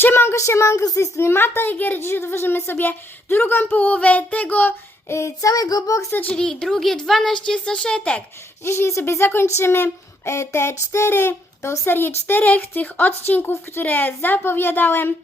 Siemanko, siemanko, z tej strony Mata Igier. Dzisiaj otworzymy sobie drugą połowę tego y, całego boksa, czyli drugie 12 saszetek. Dzisiaj sobie zakończymy y, te cztery, tą serię czterech tych odcinków, które zapowiadałem.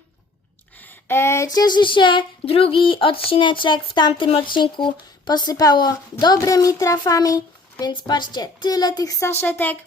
E, się drugi odcineczek. W tamtym odcinku posypało dobrymi trafami, więc patrzcie, tyle tych saszetek.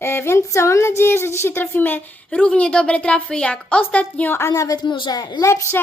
E, więc co, mam nadzieję, że dzisiaj trafimy równie dobre trafy jak ostatnio, a nawet może lepsze.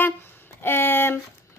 E,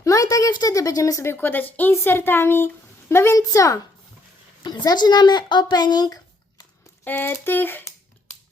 no i tak jak wtedy będziemy sobie układać insertami. No więc co? Zaczynamy opening e, tych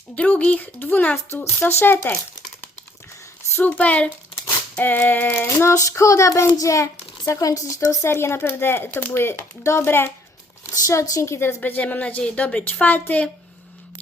drugich 12 saszetek. Super. No szkoda będzie zakończyć tą serię. Naprawdę to były dobre trzy odcinki. Teraz będzie, mam nadzieję, dobry czwarty.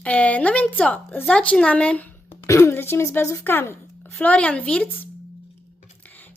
E, no więc co? Zaczynamy. Lecimy z bazówkami. Florian Wirtz.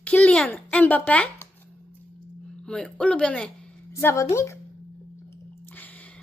Kylian Mbappé. Mój ulubiony zawodnik.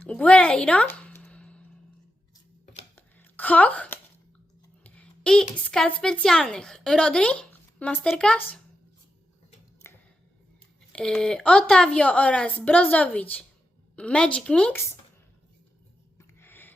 Guerreiro. Koch. I z kart specjalnych Rodri, Masterclass, yy, Otavio oraz Brozowicz Magic Mix,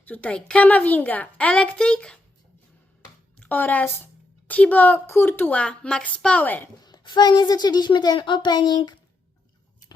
tutaj Kamavinga Electric oraz Thibaut Courtois Max Power. Fajnie zaczęliśmy ten opening,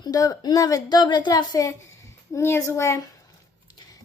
Do, nawet dobre trafy, niezłe.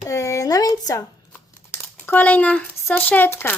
Yy, no więc co? Kolejna saszetka.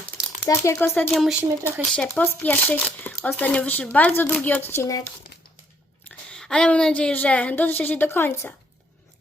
Tak jak ostatnio musimy trochę się pospieszyć. Ostatnio wyszedł bardzo długi odcinek. Ale mam nadzieję, że dotrzecie do końca.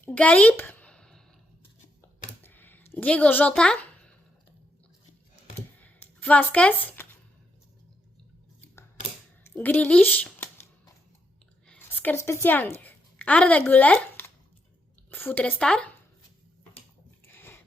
Garib. Diego Jota. Vasquez. Grealish. Z kart specjalnych. Arda Güler. Futrestar.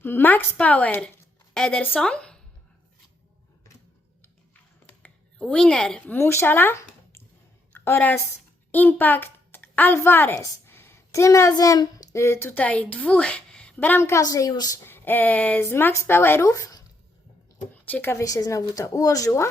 Max Power. Ederson. Winner Musiala oraz Impact Alvarez. Tym razem y, tutaj dwóch bramkarzy już e, z Max Powerów. Ciekawie się znowu to ułożyło.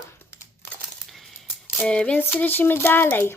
E, więc lecimy dalej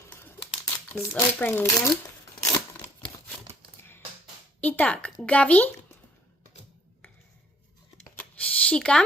z openingiem. I tak, Gavi, Sikam,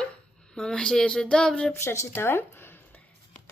mam nadzieję, że dobrze przeczytałem.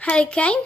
Hurricane,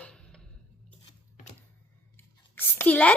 Stiller,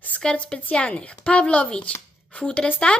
z kart specjalnych Pawlowicz, Futrestar,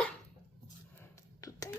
tutaj, e,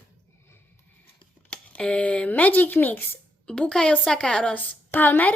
Magic Mix, Bukayo Saka oraz Palmer,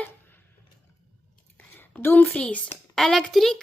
Doomfreeze, Electric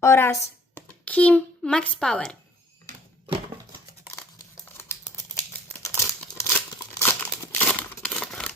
oraz Kim Max Power.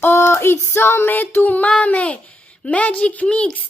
O, i co my tu mamy? Magic Mix,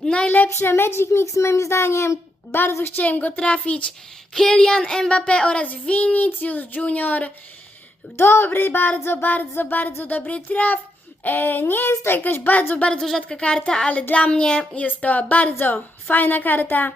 najlepsze Magic Mix moim zdaniem. Bardzo chciałem go trafić. Kylian Mbappé oraz Vinicius Junior. Dobry, bardzo, bardzo, bardzo dobry traf. E, nie jest to jakaś bardzo, bardzo rzadka karta, ale dla mnie jest to bardzo fajna karta.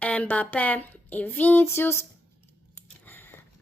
Mbappé i Vinicius.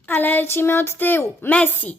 Ale lecimy od tyłu. Messi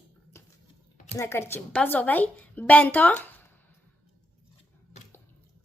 na karcie bazowej. Bento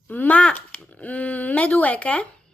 ma mm, Meduekę,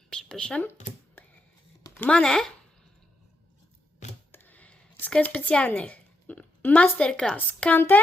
przepraszam, Mane kart specjalnych Masterclass Kante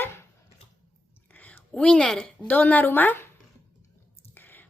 Winner Donnarumma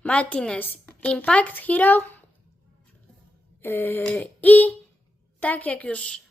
Martinez Impact Hero Yy, i tak jak już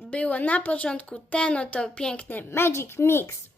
było na początku ten oto piękny Magic Mix.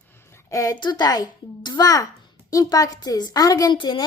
E, tutaj dwa impakty z Argentyny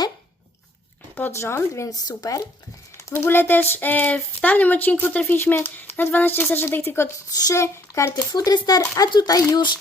pod rząd, więc super. W ogóle też e, w tamtym odcinku trafiliśmy na 12 saszetek tylko 3 karty Futrestar, a tutaj już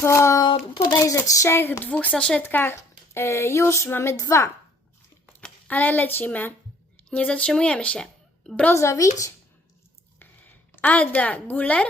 po bodajże trzech, dwóch saszetkach e, już mamy dwa. Ale lecimy. Nie zatrzymujemy się. Brozowicz, Alda Guller,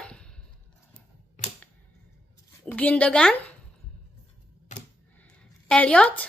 Gündogan, Elliot,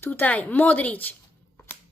tutaj Modric,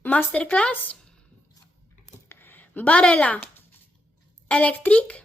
Masterclass, Barella, Electric,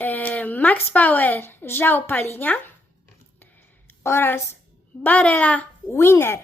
e, Max Power, Żał Palinia oraz Barela Winner.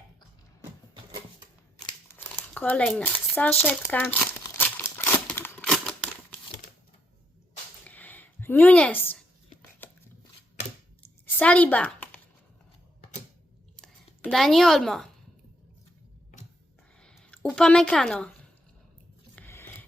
Kolejna saszetka. Nunes. Saliba. Dani Olmo. Upamecano.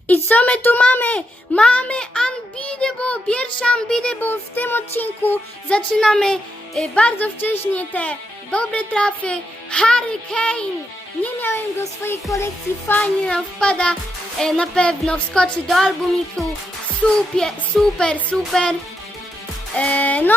I co my tu mamy? Mamy Unbeatable, pierwszy Unbeatable w tym odcinku. Zaczynamy y, bardzo wcześnie te dobre trafy. Harry Kane. Nie miałem go w swojej kolekcji, fajnie nam wpada. Y, na pewno wskoczy do albumiku. Super, super, super. E, no,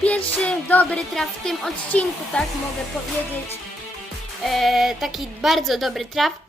pierwszy dobry traf w tym odcinku, tak mogę powiedzieć. Taki bardzo dobry traf.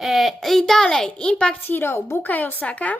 E, I dalej, Impact Hero, Bukayo Osaka.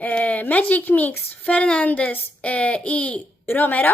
E, Magic Mix, Fernandez e, i Romero.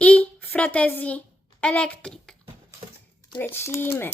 I Fratezi Electric. Lecimy.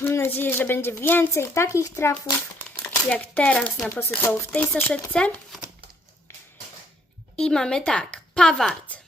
Mam nadzieję, że będzie więcej takich trafów, jak teraz na posypało w tej saszetce. I mamy tak, Pawart,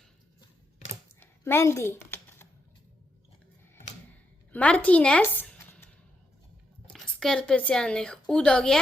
Mendy, Martinez, z kart specjalnych Udogie.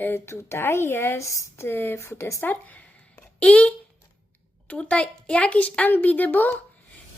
Y, Tutaj jest y, Futestar. I tutaj jakiś Unbeatable.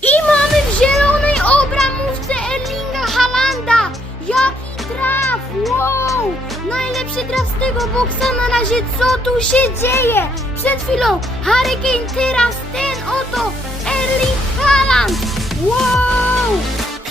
I mamy w zielonej obramówce Erlinga Halanda. Jaki traf! Wow! Najlepszy traf z tego boksa na razie. Co tu się dzieje? Przed chwilą Harry Kane, teraz ten oto Erling Haaland. Wow!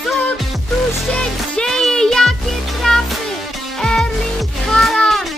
Co tu się dzieje? Jakie trafy? Erling Haaland.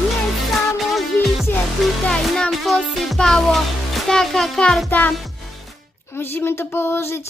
Niesamowicie tutaj nam posypało. Taka karta. Musimy to położyć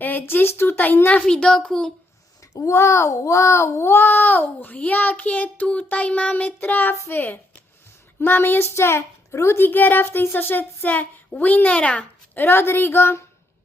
e, gdzieś tutaj na widoku. Wow, wow, wow! Jakie tutaj mamy trafy! Mamy jeszcze Rudigera w tej saszetce, Winnera, Rodrigo,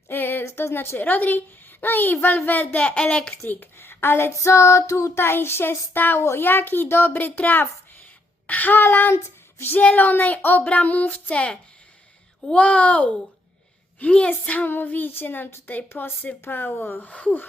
e, to znaczy Rodri, no i Valverde Electric. Ale co tutaj się stało? Jaki dobry traf! Haaland w zielonej obramówce. Wow! Niesamowicie nam tutaj posypało. Huh.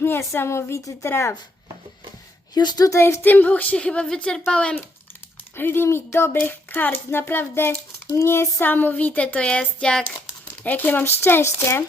Niesamowity traf. Już tutaj w tym boksie chyba wyczerpałem limit dobrych kart. Naprawdę niesamowite to jest, jak jakie mam szczęście.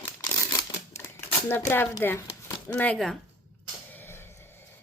Naprawdę. Mega.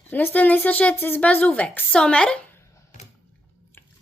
W następnej saszetce z bazówek. Sommer,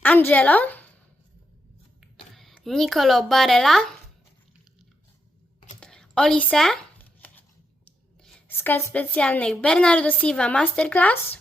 Angelo, Nicolo Barella, Olise, z kart specjalnych Bernardo Silva Masterclass,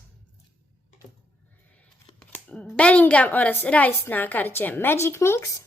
Bellingham oraz Rice na karcie Magic Mix,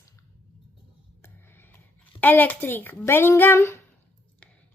Electric Bellingham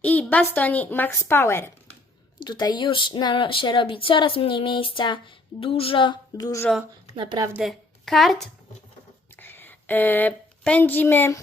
i Bastoni Max Power. Tutaj już się robi coraz mniej miejsca, dużo, dużo naprawdę kart. E, pędzimy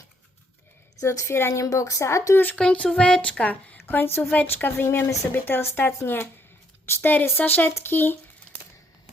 z otwieraniem boksa, a tu już końcóweczka. Końcóweczka, wyjmiemy sobie te ostatnie cztery saszetki.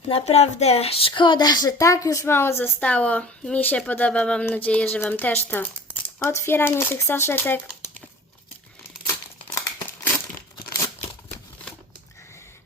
Naprawdę szkoda, że tak już mało zostało. Mi się podoba, mam nadzieję, że Wam też to otwieranie tych saszetek.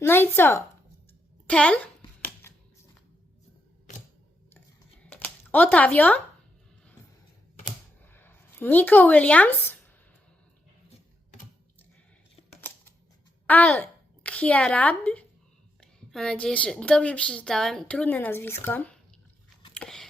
No i co? Tel? Otavio? Nico Williams? Al Kiarab. Mam nadzieję, że dobrze przeczytałem. Trudne nazwisko.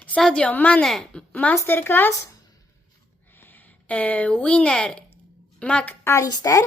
Sadio Mane Masterclass. E, winner McAllister.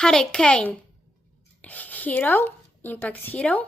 Harry Kane Hero. Impact Hero.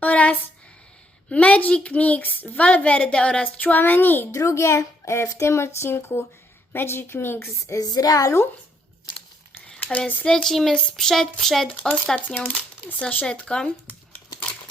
Oraz Magic Mix Valverde oraz Chouameni. Drugie e, w tym odcinku Magic Mix z Realu. A więc lecimy z przed, przed ostatnią saszetką.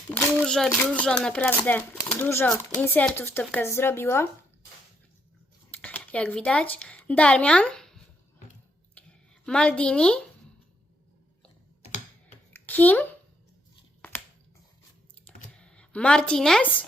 Dużo, dużo, naprawdę dużo insertów to pokaz zrobiło. Jak widać. Darmian. Maldini. Kim. Martinez.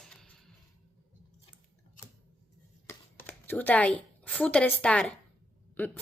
Tutaj Futrestar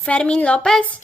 Fermin Lopez.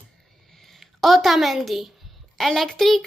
Otamendi Electric.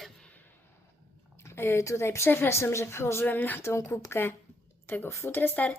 Yy, tutaj przepraszam, że położyłem na tą kubkę tego Futrestar.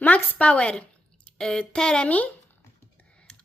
Max Power yy, Teremi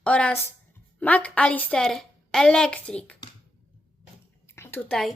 oraz McAllister Electric. Tutaj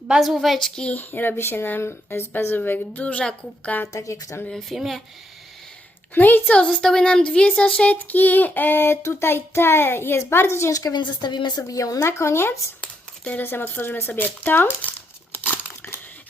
bazóweczki. Robi się nam z bazówek duża kubka, tak jak w tamtym filmie. No i co? Zostały nam dwie saszetki. E, tutaj ta jest bardzo ciężka, więc zostawimy sobie ją na koniec. Tymczasem otworzymy sobie tą.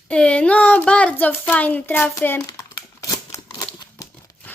E, no, bardzo fajne trafy.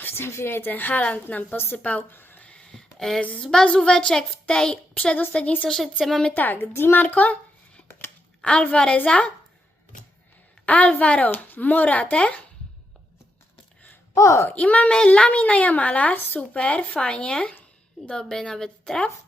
W tym filmie ten Haland nam posypał. E, z bazóweczek w tej przedostatniej saszetce mamy tak. Di Marco, Alvareza, Alvaro Morate. O, i mamy Lamina Jamala, super, fajnie. Dobry nawet traf.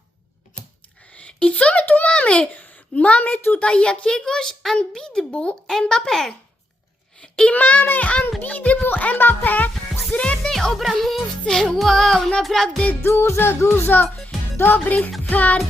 I co my tu mamy? Mamy tutaj jakiegoś Unbeatable Mbappé. I mamy Unbeatable Mbappé srebrnej obramówce. Wow, naprawdę dużo, dużo dobrych kart.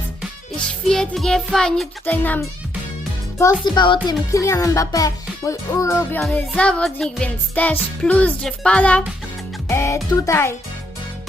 Świetnie, fajnie tutaj nam posypał o tym Kylian Mbappé, mój ulubiony zawodnik, więc też plus, że wpada. E, tutaj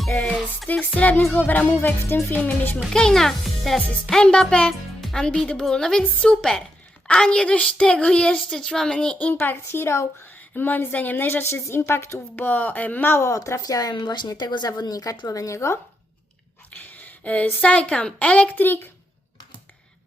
e, z tych srebrnych obramówek w tym filmie mieliśmy Keina, teraz jest Mbappé, Unbeatable, no więc super. A nie dość tego jeszcze Chouameni Impact Hero, moim zdaniem najrzadszy z Impactów, bo e, mało trafiałem właśnie tego zawodnika Chouameniego. E, Saikam Electric,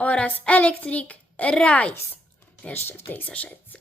oraz Electric Rice. Jeszcze w tej saszetce.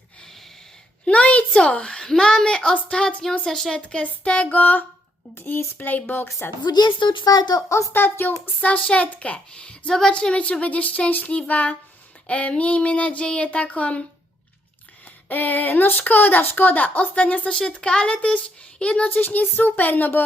No i co? Mamy ostatnią saszetkę z tego display boxa. 24. ostatnią saszetkę. Zobaczymy, czy będzie szczęśliwa. E, miejmy nadzieję taką. E, no szkoda, szkoda. Ostatnia saszetka, ale też jednocześnie super, no bo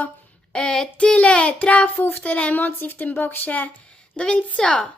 e, tyle trafów, tyle emocji w tym boksie. No więc co?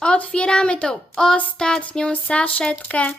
Otwieramy tą ostatnią saszetkę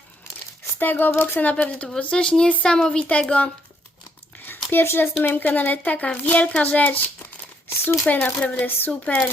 z tego boksa. Naprawdę to było coś niesamowitego. Pierwszy raz na moim kanale taka wielka rzecz. Super, naprawdę super.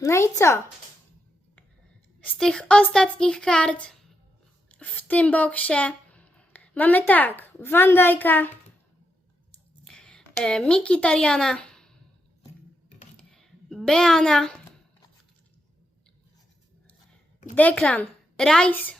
No i co? Z tych ostatnich kart w tym boksie mamy tak. Van Dijk'a, e, Mikitariana, Beana, Declan Rice.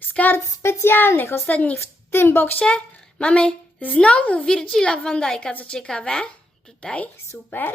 Z kart specjalnych, ostatnich w tym boksie, mamy znowu Virgila van Dijk'a, co ciekawe. Tutaj, super.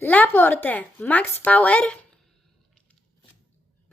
Laporte Max Power.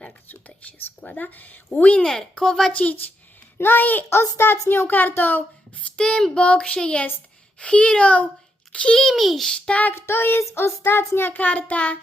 Tak, tutaj się składa. Winner Kowacic. No i ostatnią kartą w tym boksie jest Hero Kimiś. Tak, to jest ostatnia karta.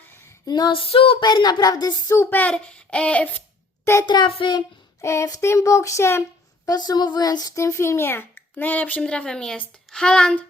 No super, naprawdę super. E, w te trafy e, w tym boksie. Podsumowując w tym filmie, najlepszym trafem jest Haaland,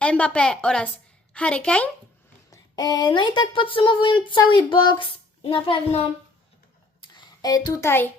Mbappé oraz Harry Kane. E, no i tak podsumowując cały boks, na pewno tutaj,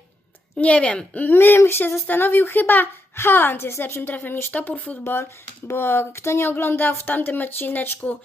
nie wiem, bym się zastanowił, chyba Haaland jest lepszym trafem niż Topór Football, bo kto nie oglądał w tamtym odcineczku,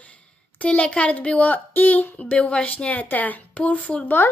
tyle kart było i był właśnie te Pur Football.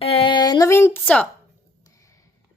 E, no więc co?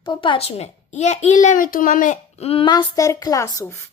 Popatrzmy, ile my tu mamy masterclassów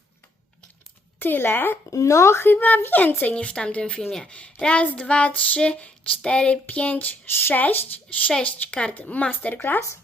tyle, no chyba więcej niż w tamtym filmie. Raz, dwa, trzy, cztery, pięć, sześć. Sześć kart Masterclass.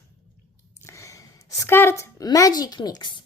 Z kart Magic Mix.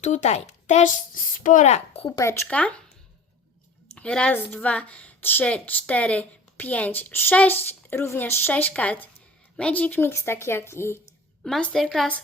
Tutaj też spora kupeczka. Raz, dwa, trzy, cztery, pięć, sześć. Również sześć kart Magic Mix, tak jak i Masterclass.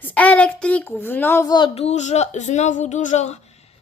Z elektryków znowu dużo, znowu dużo,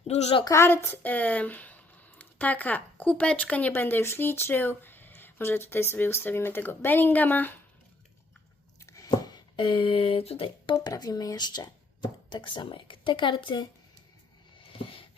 dużo kart. E, taka kupeczka, nie będę już liczył. Może tutaj sobie ustawimy tego Bellingama. E, tutaj poprawimy jeszcze tak samo jak te karty.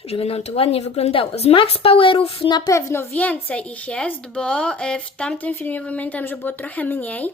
żeby nam to ładnie wyglądało. Z Max Powerów na pewno więcej ich jest, bo e, w tamtym filmie pamiętam, że było trochę mniej.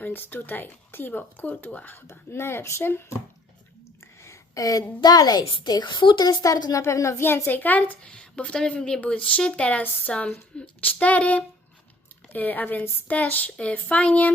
A więc tutaj Thibaut Courtois chyba najlepszy. E, Dalej z tych Futre Star to na pewno więcej kart, bo w tamtym filmie były trzy, teraz są cztery, E, a więc też e, fajnie.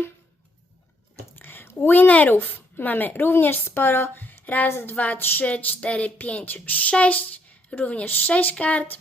Winnerów mamy również sporo. Raz, dwa, trzy, cztery, pięć, sześć. Również sześć kart.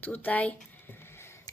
Tutaj.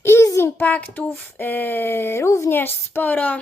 I z impaktów e, również sporo e,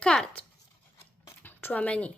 kart. Chouameni.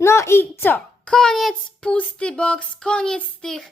No i co? Koniec, pusty box, koniec tych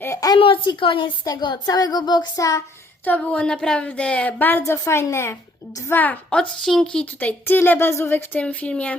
e, emocji, koniec tego całego boxa. To było naprawdę bardzo fajne dwa odcinki. Tutaj tyle bazówek w tym filmie.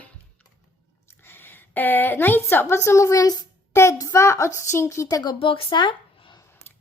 E, No i co? Podsumowując te dwa odcinki tego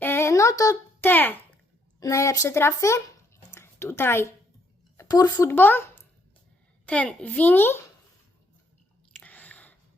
e, no to te najlepsze trafy. Tutaj Pur Football, ten Vini,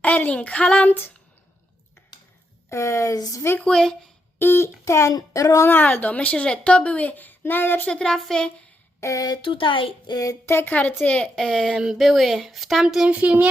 Erling Haaland, e, zwykły i ten Ronaldo. Myślę, że to były najlepsze trafy. E, tutaj e, te karty e, były w tamtym filmie.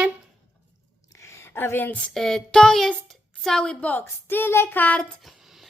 A więc e, to jest cały box. Tyle kart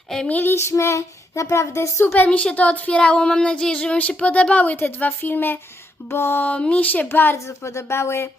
e, mieliśmy. Naprawdę super mi się to otwierało. Mam nadzieję, że Wam się podobały te dwa filmy, bo mi się bardzo podobały.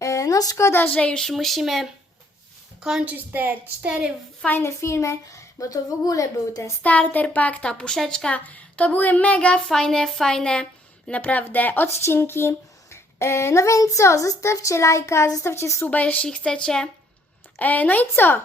E, No szkoda, że już musimy kończyć te cztery fajne filmy, bo to w ogóle był ten starter pack, ta puszeczka. To były mega fajne, fajne naprawdę odcinki. E, No więc co, zostawcie lajka, zostawcie suba, jeśli chcecie. E, No i co?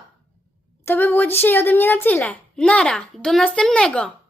To by było dzisiaj ode mnie na tyle. Nara, do następnego!